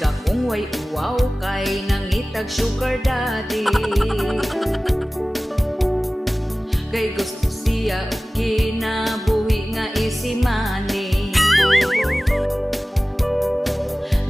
ka kung way uwaw kay nangitag sugar daddy. Kay gusto siya kinabuhi nga isimani.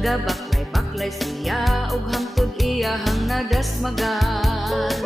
Gabaklay-baklay siya ug hangtod iya hang nagasmagan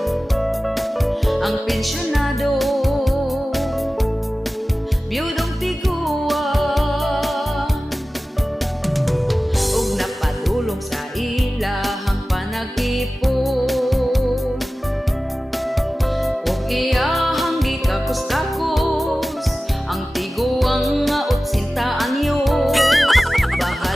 Ang pensyon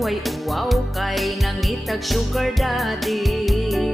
way Wow kay nangitag sugar daddy.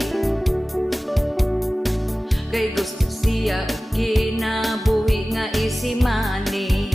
Kay gusto siya og kinabuhi nga isimani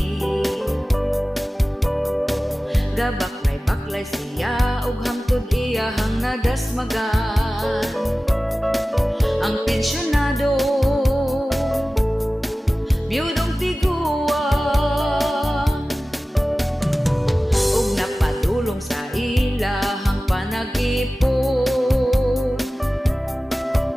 Gabak may baklay siya og hamtod iya hang nagasmagan